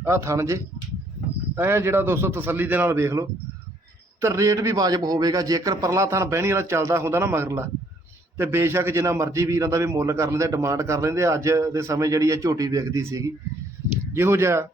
ਆ ਥਣ ਜੇ। ਐ ਜਿਹੜਾ ਦੋਸਤੋ ਤਸੱਲੀ ਦੇ ਨਾਲ ਵੇਖ ਲਓ ਤੇ ਰੇਟ ਵੀ ਵਾਜਬ ਹੋਵੇਗਾ। ਜੇਕਰ ਪਰਲਾ ਥਣ ਬਹਿਣੀ ਵਾਲਾ ਚੱਲਦਾ ਹੁੰਦਾ ਨਾ ਮਗਰਲਾ ਤੇ ਬੇਸ਼ੱਕ ਜਿੰਨਾ ਮਰਜ਼ੀ ਵੀਰਾਂ ਦਾ ਵੀ ਮੁੱਲ ਕਰ ਲੈਂਦੇ ਡਿਮਾਂਡ ਕਰ ਲੈਂਦੇ ਅੱਜ ਦੇ ਸਮੇਂ ਜਿਹੜੀ ਇਹ ਝੋਟੀ ਵਿਕਦੀ ਸੀਗੀ। ਜਿਹੋ ਜਿਹਾ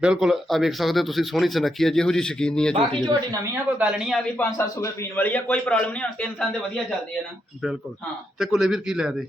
ਬਿਲਕੁਲ ਆ ਵੇਖ ਸਕਦੇ ਹੋ ਤੁਸੀਂ ਸੋਹਣੀ ਸੁਨੱਖੀ ਹੈ ਜਿਹੋ ਜੀ ਸ਼ਕੀਨੀ ਹੈ ਬਾਕੀ ਝੋਟੀ ਝੋਟੀ ਨਵੀਂ ਆ ਕੋਈ ਗੱਲ ਨਹੀਂ ਆ ਗਈ 5-7 ਸੂਏ ਪੀਣ ਵਾਲੀ ਆ ਕੋਈ ਪ੍ਰੋਬਲਮ ਨਹੀਂ ਹੁਣ ਤਿੰਨ ਥਾਂ ਦੇ ਵਧੀਆ ਚੱਲਦੇ ਆ ਨਾ। ਬਿਲਕੁਲ। ਹਾਂ। ਤੇ ਕੁਲੇ ਵੀਰ ਕੀ ਲੈ ਦੇ?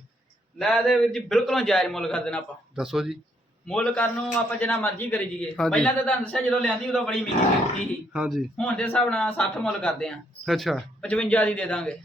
ਲੈ ਦੇ ਵੀਰ ਜੀ ਬਿਲਕੁਲ ਜਾਇਜ਼ ਮੁੱਲ ਕਰ ਦੇਣਾ ਆਪਾਂ। ਦੱਸੋ ਜੀ। ਮੁੱਲ ਕਰਨ ਨੂੰ ਆਪਾਂ ਜਿੰਨਾ ਮਰਜ਼ੀ ਕਰੀ ਜੀਏ ਹਾਂਜੀ। ਪਹਿਲਾਂ ਤਾਂ ਤੁਹਾਨੂੰ ਦੱਸਿਆ ਜਦੋਂ ਲਿਆਂਦੀ ਉਦੋਂ ਬੜੀ ਮਹਿੰਗੀ ਕੀਤੀ ਸੀ। ਹਾਂਜੀ। ਹੁਣ ਦੇ ਹਿਸਾਬ ਨਾਲ 60 ਮੁੱਲ ਕਰਦੇ ਆ ਅੱਛਾ। 55 ਦੀ ਦੇ ਦਾਂਗੇ।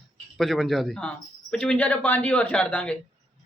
55 ਦੀ। ਹਾਂ 55 ਚੋਂ 5 ਹੀ ਹੋਰ ਛੱਡ ਦਾਂਗੇ।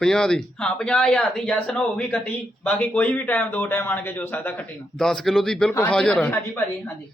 50 ਦੀ। ਹਾਂ 50000 ਦੀ ਜੈਸਨ ਹੋ ਵੀ ਕੱਟੀ। ਬਾਕੀ ਕੋਈ ਵੀ ਟਾਈਮ ਦੋ ਟਾਈਮ ਆਣ ਕੇ ਜੋ ਸਕਦਾ ਕੱਟੀ ਨੂੰ। 10 ਕਿਲੋ ਦੀ ਬਿਲਕੁਲ ਹਾਂਜੀ, ਹਾਜ਼ਰ ਹਾਂਜੀ, ਆ। ਹਾਂਜੀ ਭਾਜੀ ਹਾਂਜੀ।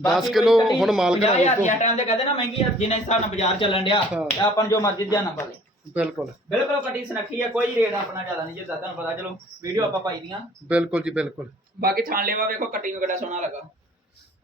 10 ਕਿਲੋ ਹੁਣ ਮਾਲਕ ਦਾ ਦਾ ਦੋਸਤੋ। ਟਾਈਮ ਤੇ ਕਹਦੇ ਨਾ ਮਹਿੰਗੀ ਆ ਜਿੰਨੇ ਹਿਸਾਬ ਨਾਲ ਬਾਜ਼ਾਰ ਚੱਲਣ ਡਿਆ ਹਾਂ। ਤੇ ਆਪਾਂ ਨੂੰ ਜੋ ਮਰਜ਼ੀ ਧਿਆਨ ਨਾਲ ਪਾਲੇ ਬਿਲਕੁਲ। ਬਿਲਕੁਲ ਕੱਟੀ ਸੁਨੱਖੀ ਆ ਕੋਈ ਰੇਟ ਆਪਣਾ ਜ਼ਿਆਦਾ ਨਹੀਂ ਜਿੱਦਾਂ ਤੁਹਾਨੂੰ ਪਤਾ ਚਲੋ ਵੀਡੀਓ ਆਪਾਂ ਪਾਈ ਦੀਆਂ। ਬਿਲਕੁਲ ਜੀ ਬਿਲਕੁਲ। ਬਾਕੀ ਥਾਣ ਲੈਵਾ ਵੇਖੋ ਕੱਟੀ ਨੂੰ ਕਿੱਡਾ ਸੋਹਣਾ ਲੱਗਾ।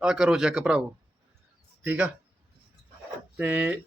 ਆ ਕਰੋ ਚੈੱਕ ਭਰਾਵੋ। ਠੀਕ ਆ? ਤੇ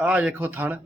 ਆ ਦੇਖੋ ਥਣ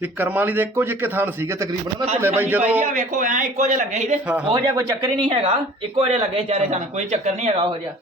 ਵੀ ਕਰਮਾਂ ਵਾਲੀ ਦੇ ਇੱਕੋ ਜਿਹੇ ਥਣ ਸੀਗੇ ਤਕਰੀਬਨ ਨਾ ਭੁੱਲੇ ਬਾਈ ਜਦੋਂ ਵੇਖੋ ਐ ਇੱਕੋ ਜਿਹਾ ਲੱਗੇ ਸੀ ਤੇ ਹਾਂ, ਹਾਂ। ਉਹ ਜਿਹਾ ਕੋਈ ਚੱਕਰ ਹੀ ਨਹੀਂ ਹੈਗਾ। ਇੱਕੋ ਜਿਹਾ ਲੱਗੇ ਚਾਰੇ ਸਾਨੂੰ ਕੋਈ ਚੱਕਰ ਨਹੀਂ ਹੈਗਾ ਉਹ ਜਿਹਾ।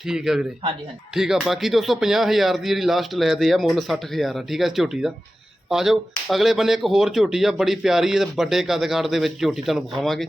ਠੀਕ ਆ ਵੀਰੇ। ਹਾਂਜੀ ਹਾਂਜੀ। ਠੀਕ ਆ ਬਾਕੀ ਦੋਸਤੋ 50000 ਦੀ ਜਿਹੜੀ ਲਾਸਟ ਲੈ ਆ ਮੁੱਲ 60000 ਆ ਠੀਕ ਆ ਇਸ ਝੋਟੀ ਦਾ। ਆ ਜਾਓ। ਅਗਲੇ ਬੰਨੇ ਇੱਕ ਹੋਰ ਝੋਟੀ ਆ ਬੜੀ ਪਿਆਰੀ ਹੈ ਤੇ ਵੱਡੇ ਕਦਕਾਠ ਦੇ ਵਿੱਚ ਝੋਟੀ ਤੁਹਾਨੂੰ ਵਿਖਾਵਾਂਗੇ।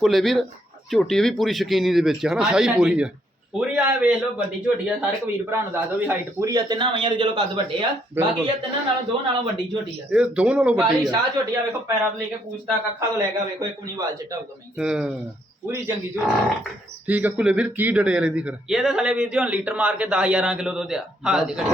ਭੁੱਲੇ ਵੀਰ ਝੋਟੀ ਵੀ ਪੂਰੀ ਸ਼ਕੀਨੀ ਦੇ ਵਿੱਚ ਸ਼ਾਹੀ ਹਾਂਜੀ, ਪੂਰੀ ਆ। ਪੂਰੀ ਆ ਵੇਖ ਲਓ ਵੱਡੀ ਝੋਟੀ ਆ ਸਾਰੇ ਕਬੀਰ ਭਰਾ ਨੂੰ ਦੱਸ ਦਿਓ ਵੀ ਹਾਈਟ ਪੂਰੀ ਆ ਤਿੰਨਾਂ ਮਈਆਂ ਦੇ ਚਲੋ ਕੱਦ ਵੱਡੇ ਆ। ਬਾਕੀ ਇਹ ਤਿੰਨਾਂ ਨਾਲੋਂ ਦੋ ਨਾਲੋਂ ਵੱਡੀ ਝੋਟੀ ਆ। ਇਹ ਦੋ ਨਾਲੋਂ ਕਾਲੀ ਵੱਡੀ ਆ। ਸ਼ਾਹ ਝੋਟੀ ਆ ਵੇਖੋ ਪੈਰਾਂ ਤੋਂ ਲੈ ਕੇ ਪੂਛ ਤੱਕ ਅੱਖਾਂ ਤੋਂ ਲੈ ਕੇ ਵੇਖੋ ਇੱਕ ਵੀ ਨੀ ਵਾਲ ਚਿੱਟਾ ਹੋਊਗਾ ਮਹਿੰਗੀ। ਹਾਂ। ਪੂਰੀ ਚੰਗੀ ਝੋਟੀ। ਠੀਕ ਆ ਭੁੱਲੇ ਵੀਰ ਕੀ ਡਟੇਲ ਇਹਦੀ ਫਿਰ? ਇਹਦੇ ਥਲੇ ਵੀਰ ਜੀ ਹੁਣ ਲੀਟਰ ਮਾਰ ਕੇ 10 11 ਕਿਲੋ ਦੁੱਧ ਆ ਹਾਲ ਦੀ ਘੜੀ।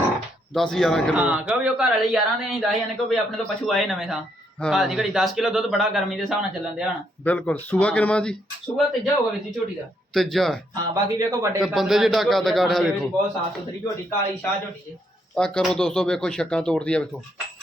10 11 ਕਿਲੋ। ਹਾਂ ਵੀ ਉਹ ਘਰ ਵਾਲੇ 11 ਦੇ ਨਹੀਂ 10 ਜਾਨੇ ਕਿਉਂ ਵੀ ਆਪਣੇ ਤੋਂ ਪਸ਼ੂ ਆਏ ਨਵੇਂ ਥਾਂ ਹਾਂ। ਹਾਲ ਦੀ ਘੜੀ 10 ਕਿਲੋ ਦੁੱਧ ਬੜਾ ਗਰਮੀ ਦੇ ਹਿਸਾਬ ਨਾਲ ਚੱਲਣ ਦਿਆ ਹਣ। ਬਿਲਕੁਲ। ਸੂਆ ਕਿਨਵਾ ਜੀ? ਸੂਆ ਤੀਜਾ ਹੋਗਾ ਜੀ ਝੋਟੀ ਦਾ। ਤੀਜਾ। ਹਾਂ ਬਾਕੀ ਵੇਖੋ ਵੱਡੇ ਤੇ ਬੰਦੇ ਨਾਲ ਕਾਠ ਆ ਭਾਂਡੇ ਵੇਖੋ। ਬਹੁਤ ਸਾਫ਼ ਸੁਥਰੀ ਝੋਟੀ ਕਾਲੀ ਸ਼ਾਹ ਝੋਟੀ ਜੀ। ਆ ਕਰੋ ਦੋਸਤੋ ਵੇਖੋ ਛੱਕਾਂ ਤੋੜਦੀ ਆ ਵੇਖੋ।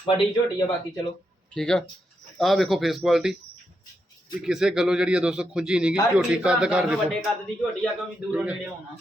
ਵੱਡੀ ਝੋਟੀ ਆ ਬਾਕੀ ਚਲੋ। ਠੀਕ ਆ? ਆ ਵੇਖੋ ਫੇਸ ਕੁਆਲਿਟੀ ਵੀ ਕਿਸੇ ਗੱਲੋਂ ਜਿਹੜੀ ਆ ਦੋਸਤੋ ਖੁੰਝੀ ਨਹੀਂ ਗਈ ਹਰ ਝੋਟੀ ਵੀਰ ਭਰਾ ਕੱਦ ਕਰ ਨੂੰ ਵੇਖੋ। ਵੱਡੇ ਕੱਦ ਦੀ ਝੋਟੀ ਆ ਕਿਉਂਕਿ ਦੂਰੋਂ ਠੀਕ। ਨੇੜੇ ਹੋਣਾ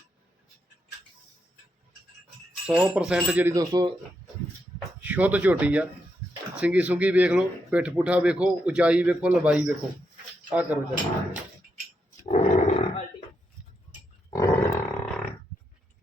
100% ਜਿਹੜੀ ਦੋਸਤੋ, ਸ਼ੁੱਧ ਝੋਟੀ ਆ। ਸਿੰਗੀ ਸੁੰਗੀ ਵੇਖ ਲਓ, ਪਿੱਠ ਪੁੱਠਾ ਵੇਖੋ, ਉਚਾਈ ਵੇਖੋ, ਲੰਬਾਈ ਵੇਖੋ। ਆ ਕਰੋ ਜੀ।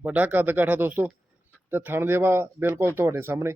ਵੱਡਾ ਕੱਦ ਕਾਠਾ ਦੋਸਤੋ, ਤੇ ਥਣ ਦੇਵਾ ਬਿਲਕੁਲ ਤੁਹਾਡੇ ਸਾਹਮਣੇ।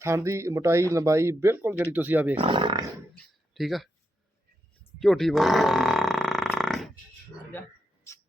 ਥਣ ਦੀ ਮੋਟਾਈ, ਲੰਬਾਈ ਬਿਲਕੁਲ ਜਿਹੜੀ ਤੁਸੀਂ ਆ ਵੇਖ ਠੀਕ ਆ? ਝੋਟੀ ਬਹੁਤ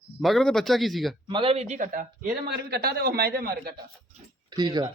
ਮਗਰ ਤੇ ਬੱਚਾ ਕੀ ਸੀਗਾ? ਮਗਰ ਵੀਰ ਜੀ ਕੱਟਾ। ਇਹਦੇ ਮਗਰ ਵੀ ਕੱਟਾ ਤੇ ਉਹ ਮੈਂ ਇਹਦੇ ਮਗਰ ਕੱਟਾ। ਠੀਕ ਆ।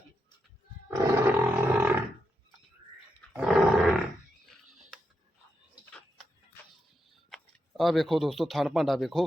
ਆ ਵੇਖੋ ਦੋਸਤੋ ਥਣ ਭਾਂਡਾ ਵੇਖੋ।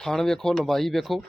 ਥਣ ਵੇਖੋ ਲੰਬਾਈ ਵੇਖੋ।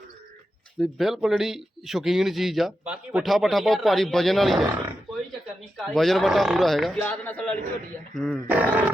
ਵੀ ਬਿਲਕੁਲ ਜਿਹੜੀ ਸ਼ੌਕੀਨ ਚੀਜ਼ ਆ ਬਾਕੀ ਪੁੱਠਾ ਪੱਠਾ ਬਹੁਤ ਭਾਰੀ ਵਜਨ ਵਾਲੀ ਆ। ਕੋਈ ਚੱਕਰ ਨਹੀਂ ਕਾਲੀ ਵਜਨ ਵੱਡਾ ਪੂਰਾ ਹੈਗਾ। ਯਾਦ ਨਸਲ ਵਾਲੀ ਝੋਟੀ ਆ। ਹੂੰ।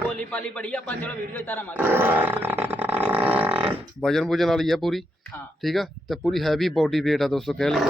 ਬੋਲੀ ਪਾਲੀ ਬੜੀ ਆ, ਆਪਾਂ ਚਲੋ ਵੀਡੀਓ ਇਤਾਰਾ ਮਾਰ ਵਜਨ ਵੁਜਨ ਵਾਲੀ ਆ ਪੂਰੀ। ਹਾਂ। ਠੀਕ ਆ? ਤੇ ਪੂਰੀ ਹੈਵੀ ਬੋਡੀ weight ਆ ਦੋਸਤੋ ਕਹਿ ਲਈਏ।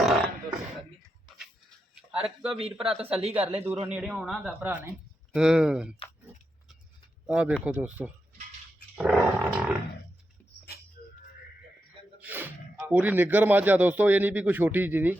ਹਰ ਇੱਕ ਵੀਰ ਭਰਾ ਤਸੱਲੀ ਕਰ ਲੈ ਦੂਰੋਂ ਨੇੜੇ ਆਉਣਾ ਦਾ ਭਰਾ ਨੇ। ਹਾਂ। ਆ ਵੇਖੋ ਦੋਸਤੋ। ਪੂਰੀ ਨਿੱਗਰ ਮੱਝ ਆ ਦੋਸਤੋ ਇਹ ਨਹੀਂ ਵੀ ਕੋਈ ਛੋਟੀ ਜੀ ਨਹੀਂ।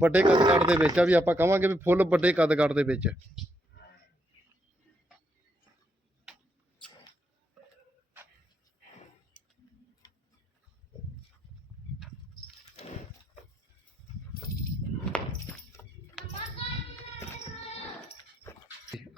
ਵੱਡੇ ਕੱਦ ਦੇ ਵਿੱਚ ਆ ਵੀ ਆਪਾਂ ਕਵਾਂਗੇ ਵੀ ਫੁੱਲ ਵੱਡੇ ਕੱਦ ਦੇ ਵਿੱਚ।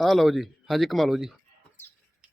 ਆ ਲਓ ਜੀ ਹਾਂਜੀ ਕਮਾ ਲਓ ਜੀ।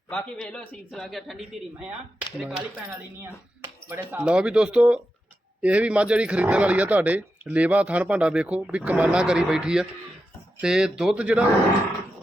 ਬਾਕੀ ਵੇਖ ਲਓ ਸੀਸ ਲਾ ਕੇ ਠੰਡੀ ਧੀਰੀ ਮੈਂ ਆ। ਤੇਰੇ ਕਾਲੀ ਪੈਣ ਵਾਲੀ ਨਹੀਂ ਆ। ਬੜੇ ਸਾਫ਼ ਲਓ ਵੀ ਦੋਸਤੋ ਇਹ ਵੀ ਮੱਝ ਜਿਹੜੀ ਖਰੀਦਣ ਵਾਲੀ ਆ ਤੁਹਾਡੇ। ਲੇਵਾ ਥਣ ਭਾਂਡਾ ਵੇਖੋ ਵੀ ਕਮਾਲਾਂ ਕਰੀ ਬੈਠੀ ਆ। ਤੇ ਦੁੱਧ ਜਿਹੜਾ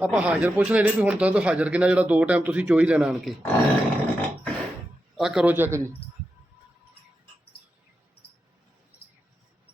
ਆਪਾਂ ਹਾਜ਼ਰ ਪੁੱਛ ਲੈਨੇ ਵੀ ਹੁਣ ਦੁੱਧ ਹਾਜ਼ਰ ਕਿੰਨਾ ਜਿਹੜਾ ਦੋ ਟਾਈਮ ਤੁਸੀਂ ਚੋਈ ਲੈਣਾ ਆਣ ਕੇ। ਆ ਕਰੋ ਚੈੱਕ ਜੀ।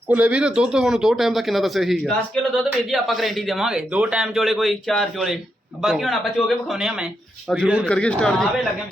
ਕੋਲੇ ਵੀ ਤੇ ਦੁੱਧ ਹੁਣ ਦੋ ਟਾਈਮ ਦਾ ਕਿੰਨਾ ਦੱਸਿਆ ਸੀਗਾ 10 ਕਿਲੋ ਦੁੱਧ ਜੀ ਆਪਾਂ ਗਾਰੰਟੀ ਦੇਵਾਂਗੇ। ਦੋ ਟਾਈਮ ਚੋਲੇ ਕੋਈ ਚਾਰ ਚੋਲੇ। ਬਾਕੀ ਹੁਣ ਆਪਾਂ ਚੋ ਕੇ ਵਿਖਾਉਨੇ ਆ ਮੈਂ। ਆ ਜ਼ਰੂਰ ਕਰੀਏ start ਜੀ। ਆਵੇ ਲੱਗੇ।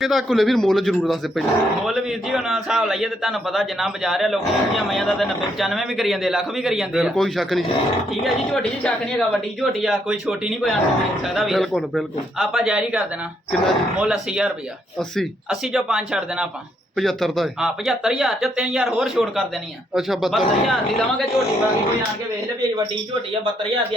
ਕਿਹਦਾ ਕੋਲੇ ਮੁੱਲ ਜ਼ਰੂਰ ਦੱਸ ਦੇ ਪਹਿਲਾਂ ਮੁੱਲ ਵੀਰ ਜੀ ਹੁਣ ਹਿਸਾਬ ਲਾਈਏ ਤੇ ਤੁਹਾਨੂੰ ਪਤਾ ਜਿੰਨਾ ਬਾਜ਼ਾਰ ਆ ਲੋਕੀ ਜਿਹੜੀਆਂ ਮਈਆਂ ਦਾ ਤਾਂ 90 95 ਵੀ ਕਰੀ ਜਾਂਦੇ ਲੱਖ ਵੀ ਕਰੀ ਜਾਂਦੇ ਆ। ਬਿਲਕੁਲ ਕੋਈ ਸ਼ੱਕ ਨਹੀਂ ਜੀ। ਠੀਕ ਹੈ ਜੀ ਝੋਟੀ ਜੀ ਸ਼ੱਕ ਨਹੀਂ ਹੈਗਾ ਵੱਡੀ ਝੋਟੀ ਆ ਕੋਈ ਛੋਟੀ ਨਹੀਂ ਕੋਈ ਆਂਟੀ ਨਹੀਂ ਸਕਦਾ ਵੀ ਬਿਲਕੁਲ ਬਿਲਕੁਲ। ਆਪਾਂ ਜਾਰੀ ਕਰ ਦੇਣਾ। ਕਿੰਨਾ ਜੀ? ਮੁੱਲ 80000 ਰੁਪਇਆ। 80 80 ਚੋਂ 5 ਛੱਡ ਦੇਣਾ ਆਪਾਂ। 75 ਦਾ ਹੈ। ਹਾਂ 75000 ਚ 3000 ਹੋਰ ਛੋੜ ਕਰ ਦੇਣੀ ਆ। ਅੱਛਾ 72 72000 ਦੀ ਲਵਾਂਗੇ ਝੋਟੀ ਬਾਕੀ ਕੋਈ ਆਣ ਕੇ ਵੇਖ ਲੈ ਵੀ ਇਹ ਵੱਡੀ ਝੋਟੀ ਆ 72000 ਦੀ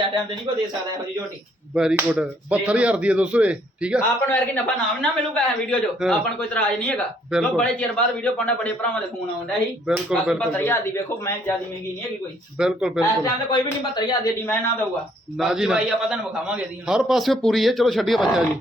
ਆ ਟਾਈਮ ਤੇ ਨਹੀਂ ਕੋਈ ਦੇ ਸਕਦਾ ਇਹੋ ਜਿਹੀ ਝੋਟੀ। ਵੈਰੀ ਗੁੱਡ 72000 ਦੀ ਹੈ ਦੋਸਤੋ ਇਹ ਠੀਕ ਹੈ ਆਪਾਂ ਨੂੰ ਯਾਰ ਕੀ ਨਫਾ ਨਾਮ ਨਾ ਮਿਲੂਗਾ ਇਹ ਵੀਡੀਓ 'ਚ। ਹਾਂ। ਆਪਾਂ ਨੂੰ ਕੋਈ ਇਤਰਾਜ਼ ਨਹੀਂ ਹੈਗਾ। ਬਿਲਕੁਲ। ਲੋ ਬੜੇ ਚਿਰ ਬਾਅਦ ਵੀਡੀਓ ਪਾਉਣਾ ਬੜੇ ਭਰਾਵਾਂ ਦੇ ਫੋਨ ਆਉਂਦਾ ਸੀ। ਬਿਲਕੁਲ, ਬਾਕੀ ਬਿਲਕੁਲ। 72000 ਦੀ ਵੇਖੋ ਮੈਂ ਜ਼ਿਆਦਾ ਮਹਿੰਗੀ ਨਹੀਂ ਹੈਗੀ ਕੋਈ। ਇਸ ਬਿਲਕੁਲ। ਬਿਲਕੁਲ ਟਾਈਮ ਤੇ ਕੋਈ ਵੀ ਨਹੀਂ 72000 ਦੀ ਮੈਂ ਨਾ ਦਊਗਾ। ਨਾ ਜੀ, ਨਾ। ਆਪਾਂ ਤੁਹਾਨੂੰ ਵਿਖਾਵਾਂਗੇ ਦੀ ਹਰ ਪਾਸੇ ਪੂਰੀ ਹੈ ਚਲੋ ਛੱਡੀਏ ਬੱਚਾ ਜੀ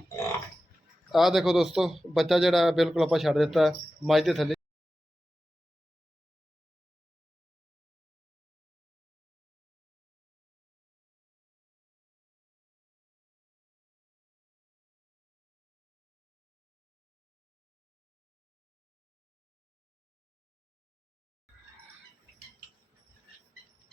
ਆਹ ਦੇਖੋ ਦੋਸਤੋ, ਬੱਚਾ ਜਿਹੜਾ ਬਿਲਕੁਲ ਆਪਾਂ ਛੱਡ ਦਿੱਤਾ ਮੱਝ ਦੇ ਥੱਲੇ।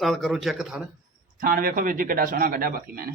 ਨਾਲ ਕਰੋ ਚੈੱਕ ਥਣ। ਥਾਣ ਵੇਖੋ ਵੀਰ ਜੀ, ਕਿੱਡਾ ਸੋਹਣਾ ਕੱਢਿਆ ਬਾਕੀ ਮੈਨੇ।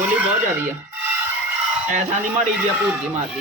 ਪੋਲੀ ਬਹੁਤ ਜ਼ਿਆਦੀ ਆ। ਐਸਾਂ ਦੀ ਮਾੜੀ ਜੀ ਆ ਭੂਤ ਜੀ ਮਾਰਦੀ।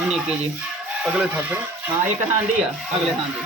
ਉਹ ਨਿੱਕੀ ਜੀ ਅਗਲੇ ਥਣ ਤੇ? ਹਾਂ ਇੱਕ ਥਾਂ ਦੀ ਆ ਅਗਲੇ ਥਾਂ ਦੀ।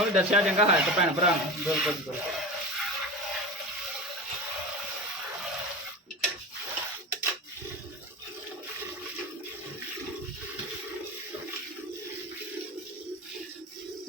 ਉਹ ਦੱਸਿਆ ਚੰਗਾ ਹੈ ਤਾਂ ਭੈਣ ਭਰਾ ਨੂੰ। ਬਿਲਕੁਲ ਬਿਲਕੁਲ।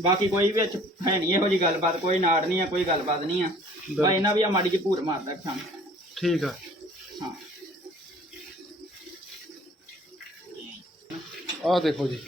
ਬਾਕੀ ਕੋਈ ਵਿੱਚ ਹੈ ਨਹੀਂ ਇਹੋ ਜੀ ਗੱਲਬਾਤ ਕੋਈ ਨਾੜ ਨਹੀਂ ਆ ਕੋਈ ਗੱਲਬਾਤ ਨਹੀਂ ਆ। ਬਾ ਇਹਨਾਂ ਵੀ ਆ ਮਾੜੀ ਜੀ ਭੂਰ ਮਾਰਦਾ ਖਾਂ ਠੀਕ ਆ। ਹਾਂ। ਆਹ ਦੇਖੋ ਜੀ।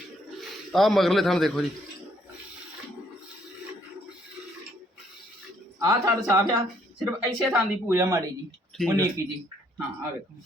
ਆਹ ਮਗਰਲੇ ਥਣ ਦੇਖੋ ਜੀ। ਆਹ ਥਾਂ ਸਾਫ਼ ਆ ਸਿਰਫ ਐਸੇ ਥਾਂ ਦੀ ਪੂਰੀ ਆ ਮਾੜੀ ਜੀ ਠੀਕ ਉਹ। ਨਿੱਕੀ ਜੀ ਹਾਂ ਆ ਵੇਖੋ।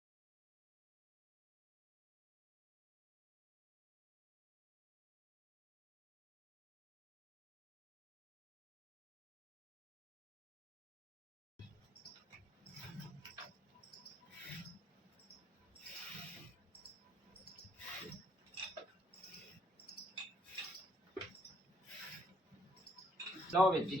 ਲਓ ਵੀਰ ਜੀ।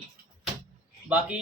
ਬਾਕੀ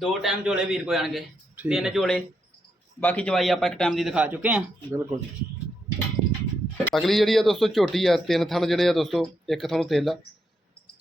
ਦੋ ਟਾਈਮ ਝੋਲੇ ਵੀਰ ਕੋ ਆਣਗੇ ਠੀਕ ਤਿੰਨ ਹੈ। ਝੋਲੇ। ਬਾਕੀ ਚਵਾਈ ਆਪਾਂ ਇੱਕ ਟਾਈਮ ਦੀ ਦਿਖਾ ਚੁੱਕੇ ਆ ਬਿਲਕੁਲ ਜੀ। ਅਗਲੀ ਜਿਹੜੀ ਆ ਦੋਸਤੋ ਝੋਟੀ ਆ ਤਿੰਨ ਥਣ ਜਿਹੜੇ ਆ ਦੋਸਤੋ ਇੱਕ ਤੁਹਾਨੂੰ ਤੇਲ ਆ।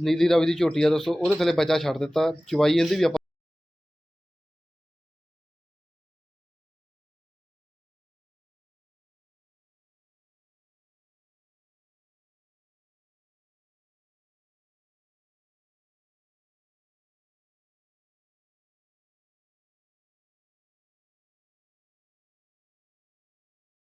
ਨੀਲੀ ਰਾਵੀ ਦੀ ਝੋਟੀ ਆ ਦੋਸਤੋ ਉਹਦੇ ਥੱਲੇ ਬੱਚਾ ਛੱਡ ਦਿੱਤਾ। ਚਵਾਈ ਇਹਦੀ ਵੀ ਆਪਾਂ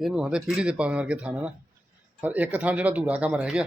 ਇਹਨੂੰ ਆਂਦੇ ਪੀੜੀ ਦੇ ਪਾਣ ਕਰਕੇ ਥਣ ਨਾ। ਪਰ ਇੱਕ ਥਣ ਜਿਹੜਾ ਧੂਰਾ ਕੰਮ ਰਹਿ ਗਿਆ।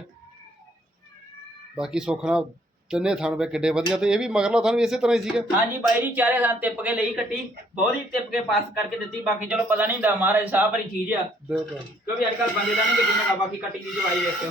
ਬਾਕੀ ਸੁੱਖ ਨਾਲ ਤਿੰਨੇ ਥਣ ਵੇ ਕਿੱਡੇ ਵਧੀਆ ਤੇ ਇਹ ਵੀ ਮਗਰਲਾ ਥਣ ਵੀ ਇਸੇ ਤਰ੍ਹਾਂ ਹੀ ਸੀਗਾ। ਹਾਂਜੀ ਬਾਈ ਜੀ ਚਾਰੇ ਥਾਂ ਟਿੱਪ ਕੇ ਲਈ ਕੱਟੀ। ਬਹੁਤ ਹੀ ਟਿੱਪ ਕੇ ਪਾਸ ਕਰਕੇ ਦਿੱਤੀ। ਬਾਕੀ ਚਲੋ ਪਤਾ ਨਹੀਂ ਹੁੰਦਾ ਮਹਾਰਾਜ ਸਾਹਿਬ ਵਾਲੀ ਚੀਜ਼ ਆ। ਬਿਲਕੁਲ। ਕਿਉਂਕਿ ਅੱਜ ਕੱਲ ਬੰਦੇ ਦਾ ਨਹੀਂ ਯਕੀਨ ਹੈਗਾ ਬਾਕੀ ਕੱਟੀ ਦੀ ਚਵਾਈ ਵੇਖਿਓ।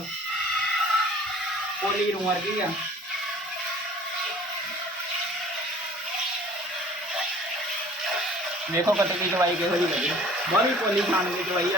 ਪੋਲੀ ਨੂੰ ਵਰਗੀ ਆ। ਵੇਖੋ ਕੱਟੀ ਦੀ ਚਵਾਈ ਕਿਹੋ ਜਿਹੀ ਲੱਗੀ। ਬਹੁਤ ਹੀ ਪੋਲੀ ਖਾਣ ਦੀ ਚਵਾਈ ਆ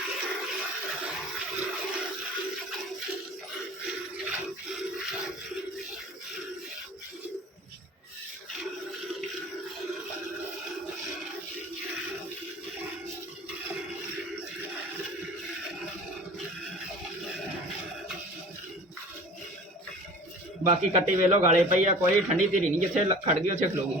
ਬਾਕੀ ਕੱਟੀ ਵੇਲੋ ਗਾਲੇ ਪਈ ਆ, ਕੋਈ ਠੰਡੀ ਧੀਰੀ ਨਹੀਂ ਜਿੱਥੇ ਲ- ਖੜ ਗਈ, ਉੱਥੇ ਖਲੋਗੀ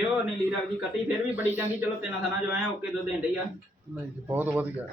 ਤੇ ਉਹ ਨੀਲੀ ਰਾਵ ਦੀ ਕੱਟੀ ਫਿਰ ਵੀ ਬੜੀ ਚੰਗੀ। ਚਲੋ ਤਿੰਨਾਂ ਥਾਣਾ ਜੋ ਐ ਓਕੇ ਦੋ ਦੇਣ ਡਈ ਆ। ਨਹੀਂ ਜੀ ਬਹੁਤ ਵਧੀਆ।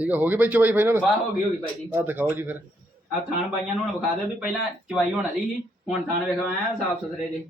ਠੀਕ ਆ ਹੋ ਗਈ ਬਈ ਚਵਾਈ ਫਾਈਨਲ ਵਾਹ ਹੋ ਗਈ ਹੋ ਗਈ ਬਾਈ ਜੀ। ਆ ਦਿਖਾਓ ਜੀ ਫਿਰ। ਆ ਥਾਣ ਬਾਈਆਂ ਨੂੰ ਹੁਣ ਵਿਖਾ ਦਿਓ ਵੀ ਪਹਿਲਾਂ ਚਵਾਈ ਹੋਣ ਵਾਲੀ ਸੀ। ਹੁਣ ਥਾਣ ਵੇਖੋ ਆਇਆ ਸਾਫ਼ ਸੁਥਰੇ ਜੇ।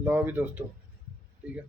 ਲਓ ਵੀ ਦੋਸਤੋ ਠੀਕ ਆ।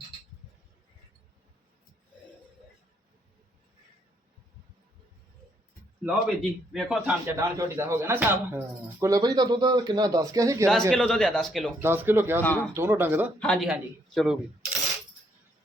ਲਓ ਵੀਰ ਜੀ ਵੇਖੋ ਥਾਣ ਚੱਡਾਂ ਛੋਟੀ ਦਾ ਹੋ ਗਿਆ ਨਾ ਸਾਫ਼। ਹਾਂ। ਕੁੱਲ ਭਾਈ ਦਾ ਦੁੱਧ ਕਿੰਨਾ 10 ਕਿਹਾ ਸੀ 10 ਕਿਲੋ ਦੁੱਧ ਆ 10 ਕਿਲੋ। 10 ਕਿਲੋ ਕਿਹਾ ਸੀ? ਨਾ। ਦੋਨੋਂ ਡੰਗ ਦਾ? ਹਾਂਜੀ ਹਾਂਜੀ। ਚਲੋ ਵੀ।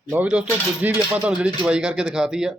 ਲਓ ਵੀ ਦੋਸਤੋ ਦੂਜੀ ਵੀ ਆਪਾਂ ਤੁਹਾਨੂੰ ਜਿਹੜੀ ਚਵਾਈ ਕਰਕੇ ਦਿਖਾਤੀ ਆ।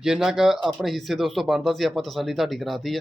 ਜਿੰਨਾ ਕ ਆਪਣੇ ਹਿੱਸੇ ਦੋਸਤੋ ਬਣਦਾ ਸੀ ਆਪਾਂ ਤਸੱਲੀ ਤੁਹਾਡੀ ਕਰਾਤੀ ਆ।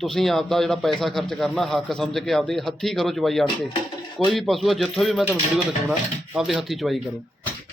ਤੁਸੀਂ ਆਪਦਾ ਜਿਹੜਾ ਪੈਸਾ ਖਰਚ ਕਰਨਾ ਹੱਕ ਸਮਝ ਕੇ ਆਪਦੇ ਹੱਥੀ ਕਰੋ ਚਵਾਈ ਆਣ ਕੇ। ਕੋਈ ਵੀ ਪਸ਼ੂ ਆ ਜਿੱਥੋਂ ਵੀ ਮੈਂ ਤੁਹਾਨੂੰ ਵੀਡੀਓ ਦਿਖਾਉਣਾ ਆਪਦੇ ਹੱਥੀ ਚਵਾਈ ਕਰੋ।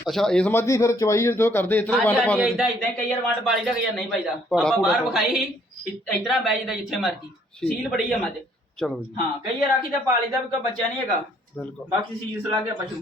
ਅੱਛਾ ਇਸ ਮੱਝ ਦੀ ਫਿਰ ਚਵਾਈ ਤੁਸੀਂ ਕਰਦੇ ਇਤਨੇ ਹਾਂਜੀ ਵੰਡ ਪਾ ਹਾਂਜੀ ਦਿੰਦੇ ਇਦਾਂ ਇਦਾਂ ਕਈ ਵਾਰ ਵੰਡ ਪਾਲੀ ਦਾ ਕਈ ਵਾਰ ਨਹੀਂ ਪਾਈਦਾ। ਭਾੜਾ ਆਪਾਂ ਭੂੜਾ ਬਾਹਰ ਵਿਖਾਈ। ਸੀ ਇਤਨਾ ਬੈ ਜਿੱਦਾਂ ਜਿੱਥੇ ਮਰਜ਼ੀ। ਠੀਕ। ਸੀਲ ਬੜੀ ਆ ਮੱਝ। ਚਲੋ ਜੀ। ਹਾਂ ਕਈ ਵਾਰ ਆਖੀ ਤਾਂ ਪਾਲੀ ਦਾ ਵੀ ਕੋਈ ਬੱਚਾ ਨਹੀਂ ਹੈਗਾ। ਬਿਲਕੁਲ। ਬਾਕੀ ਸੀਲ ਸਲਾ ਗਿਆ ਪਸ਼ੂ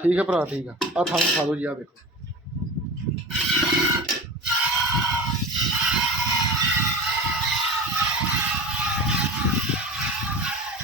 ਠੀਕ ਹੈ ਭਰਾ ਠੀਕ ਆ। ਆ ਥਾਂ ਖਾ ਲਓ ਜੀ ਆ ਵੇਖੋ।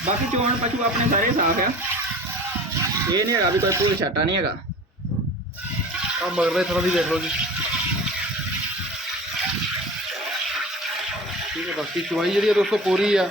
ਬਾਕੀ ਚੋਣ ਪਸ਼ੂ ਆਪਣੇ ਸਾਰੇ ਸਾਫ਼ ਆ। ਇਹ ਨਹੀਂ ਹੈਗਾ ਵੀ ਕੋਈ ਭੂਲ ਛਾਟਾ ਨਹੀਂ ਹੈਗਾ। ਆ ਮਗਰਲੇ ਥਾਂ ਦੀ ਦੇਖ ਲਓ ਜੀ। ਠੀਕ ਹੈ ਬਾਕੀ ਚਵਾਈ ਜਿਹੜੀ ਆ ਦੋਸਤੋ ਪੂਰੀ ਆ।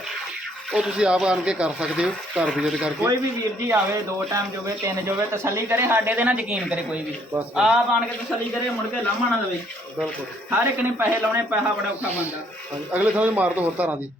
ਉਹ ਤੁਸੀਂ ਆਪ ਆਣ ਕੇ ਕਰ ਸਕਦੇ ਹੋ ਘਰ ਵਿਜ਼ਿਟ ਕਰਕੇ। ਕੋਈ ਵੀ ਵੀਰ ਜੀ ਆਵੇ ਦੋ ਟਾਈਮ ਜੋਵੇ ਤਿੰਨ ਜੋਵੇ ਤਸੱਲੀ ਕਰੇ ਸਾਡੇ ਤੇ ਨਾ ਯਕੀਨ ਕਰੇ ਕੋਈ ਵੀ। ਬਸ ਆਪ ਆਣ ਕੇ ਤਸੱਲੀ ਕਰੇ ਮੁੜ ਕੇ ਲਾਮਾ ਨਾ ਲਵੇ। ਬਿਲਕੁਲ। ਹਰ ਇੱਕ ਨੇ ਪੈਸੇ ਲਾਉਣੇ ਪੈਸਾ ਬੜਾ ਔਖਾ ਬੰਦਾ ਹਾਂਜੀ ਅਗਲੇ ਥਾਂ 'ਤੇ ਮਾਰ ਦੋ ਹੋਰ ਧਾਰਾਂ ਦੀ।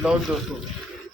ਲਓ ਜੀ ਦੋਸਤੋ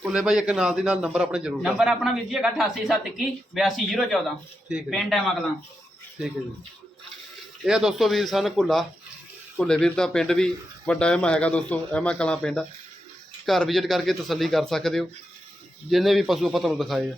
ਕੁੱਲੇ ਭਾਈ ਇੱਕ ਨਾਲ ਦੀ ਨਾਲ ਨੰਬਰ ਆਪਣੇ ਜ਼ਰੂਰ ਦੱਸ ਨੰਬਰ ਆਪਣਾ ਵੀਰ ਜੀ ਹੈਗਾ 88721 82014 ਠੀਕ ਹੈ ਜੀ, ਪਿੰਡ ਹੈ ਮਗਲਾਂ। ਠੀਕ ਹੈ ਜੀ। ਇਹ ਦੋਸਤੋ ਵੀਰ ਸਨ ਕੁੱਲਾ ਕੁੱਲੇ ਵੀਰ ਦਾ ਪਿੰਡ ਵੀ ਵੱਡਾ ਐਮਾ ਹੈਗਾ ਦੋਸਤੋ, ਐਮਾ ਕਲਾਂ ਪਿੰਡ ਘਰ ਵਿਜ਼ਿਟ ਕਰਕੇ ਤਸੱਲੀ ਕਰ ਸਕਦੇ ਹੋ। ਜਿੰਨੇ ਵੀ ਪਸ਼ੂ ਆਪਾਂ ਤੁਹਾਨੂੰ ਦਿਖਾਏ ਆ।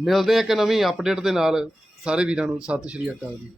ਮਿਲਦੇ ਆ ਇੱਕ ਨਵੀਂ ਅਪਡੇਟ ਦੇ ਨਾਲ। ਸਾਰੇ ਵੀਰਾਂ ਨੂੰ ਸਤਿ ਸ਼੍ਰੀ ਅਕਾਲ ਜੀ।